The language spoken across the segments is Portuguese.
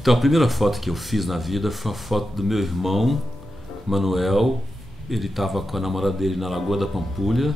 Então, a primeira foto que eu fiz na vida foi a foto do meu irmão, Manuel. Ele estava com a namorada dele na Lagoa da Pampulha,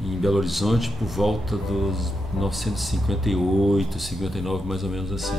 em Belo Horizonte, por volta dos 1958, 59, mais ou menos assim.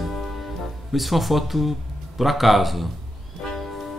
Mas foi uma foto por acaso.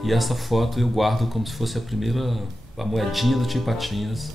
E essa foto eu guardo como se fosse a primeira, a moedinha do Tio Patinhas.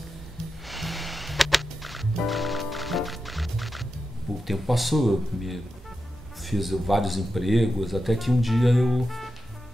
O tempo passou, eu me fiz vários empregos, até que um dia eu,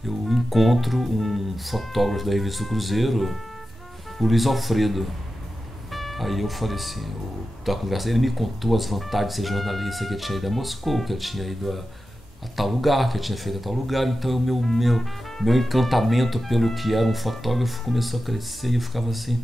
eu encontro um fotógrafo da revista Cruzeiro, o Luiz Alfredo. Aí eu falei assim, eu, da conversa, ele me contou as vantagens de ser jornalista, que ele tinha ido a Moscou, que ele tinha ido a, a tal lugar, que ele tinha feito a tal lugar, então o meu, meu, meu encantamento pelo que era um fotógrafo começou a crescer e eu ficava assim,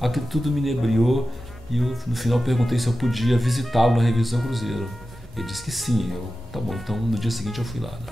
aquilo tudo me inebriou e eu, no final perguntei se eu podia visitá-lo na revista Cruzeiro. Ele disse que sim. Eu, tá bom, então no dia seguinte eu fui lá. Né?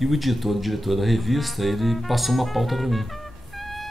E o editor, o diretor da revista, ele passou uma pauta para mim,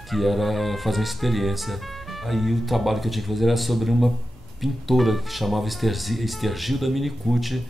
que era fazer uma experiência. Aí o trabalho que eu tinha que fazer era sobre uma pintora que chamava Estergilda Minicucci.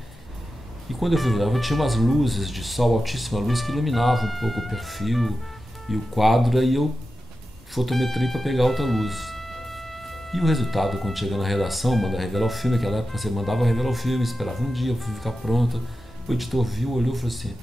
E quando eu fui lá, eu tinha umas luzes de sol, altíssima luz, que iluminavam um pouco o perfil e o quadro, aí eu fotometrei para pegar outra luz. E o resultado, quando chega na redação, manda revelar o filme, naquela época você mandava revelar o filme, esperava um dia para ficar pronto. O editor viu, olhou e falou assim: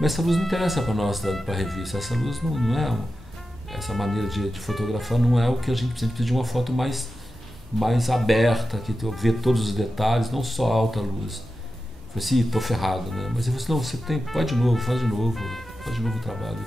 Mas essa luz não interessa para nós, para a revista, essa luz não, não é. essa maneira de, de, fotografar não é o que a gente precisa, precisa de uma foto mais, mais aberta, que vê todos os detalhes, não só alta luz. Eu falei assim: tô ferrado, né? Mas ele falou assim: Não, você tem, pode de novo, faz de novo, faz de novo o trabalho.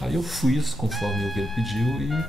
Aí eu fiz conforme o que ele pediu e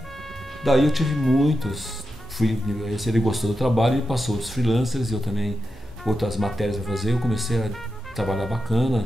daí eu tive muitos fui, ele gostou do trabalho e passou outros freelancers e eu também outras matérias a fazer. Eu comecei a trabalhar bacana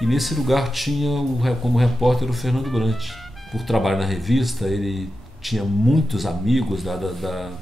e nesse lugar tinha o, como repórter o Fernando Brant. Por trabalhar na revista, ele tinha muitos amigos da, da, da,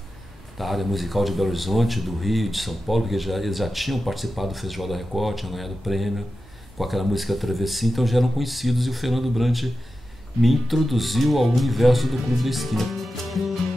da área musical de Belo Horizonte, do Rio, de São Paulo, porque já, eles já tinham participado do Festival da Record, tinham ganhado prêmio com aquela música Travessia, então já eram conhecidos e o Fernando Brant me introduziu ao universo do Clube da Esquina.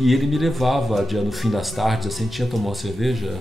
E ele me levava dia no fim das tardes, assim, tinha tomar uma cerveja.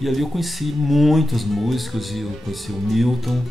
E ali eu conheci muitos músicos, e eu conheci o Milton,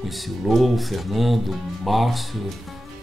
conheci o Lou, o Fernando, o Márcio,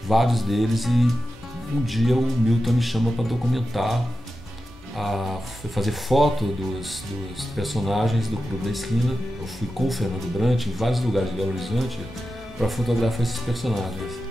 vários deles. E um dia o Milton me chama para documentar, a fazer foto dos, dos, personagens do Clube da Esquina. Eu fui com o Fernando Brant em vários lugares de Belo Horizonte para fotografar esses personagens.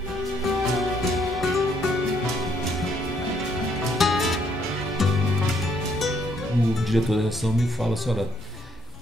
O diretor da redação me fala assim, olha,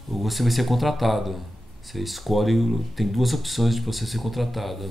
você vai ser contratado. Você escolhe, tem duas opções de você ser contratado.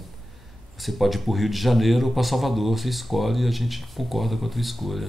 Você pode ir para o Rio de Janeiro ou para Salvador, você escolhe e a gente concorda com a tua escolha.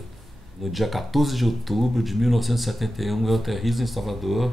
No dia 14 de outubro de 1971, eu aterrizo em Salvador,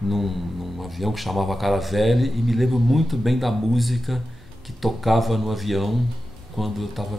num, num avião que chamava Caravelle, e me lembro muito bem da música que tocava no avião quando eu estava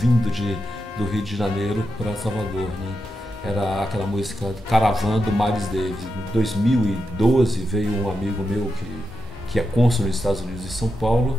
vindo de, do Rio de Janeiro para Salvador. Né? Era aquela música Caravan do Miles Davis. Em 2012 veio um amigo meu que, que é cônsul nos Estados Unidos e São Paulo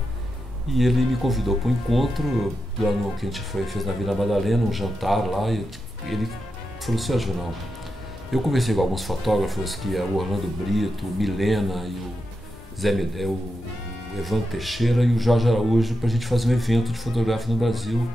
e ele me convidou para um encontro lá no que a gente foi, fez na Vila Madalena, um jantar lá e ele falou assim, João, eu conversei com alguns fotógrafos que é o Orlando Brito, o Milena e o Zé Medel, o Evandro Teixeira e o Jorge Araújo para a gente fazer um evento de fotografia no Brasil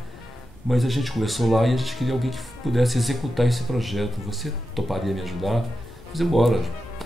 mas a gente conversou lá e a gente queria alguém que pudesse executar esse projeto. Você toparia me ajudar? Falei, embora,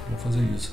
vamos fazer isso.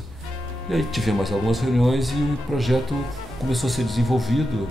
E aí tivemos mais algumas reuniões e o projeto começou a ser desenvolvido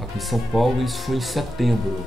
aqui em São Paulo, isso foi em setembro.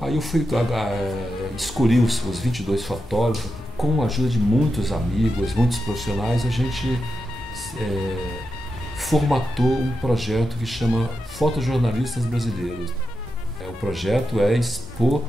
Aí eu fui escolhi os, os 22 fotógrafos, com a ajuda de muitos amigos, muitos profissionais, a gente é, formatou um projeto que chama Fotojornalistas Brasileiros. É, o projeto é expor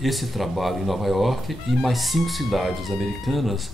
esse trabalho em Nova York e mais cinco cidades americanas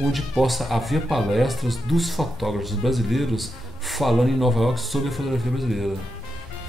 onde possa haver palestras dos fotógrafos brasileiros falando em Nova York sobre a fotografia brasileira.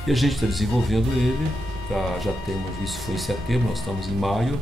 E a gente está desenvolvendo ele, tá, já temos, isso foi em setembro, nós estamos em maio,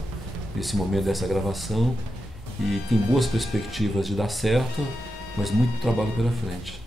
nesse momento dessa gravação, e tem boas perspectivas de dar certo, mas muito trabalho pela frente.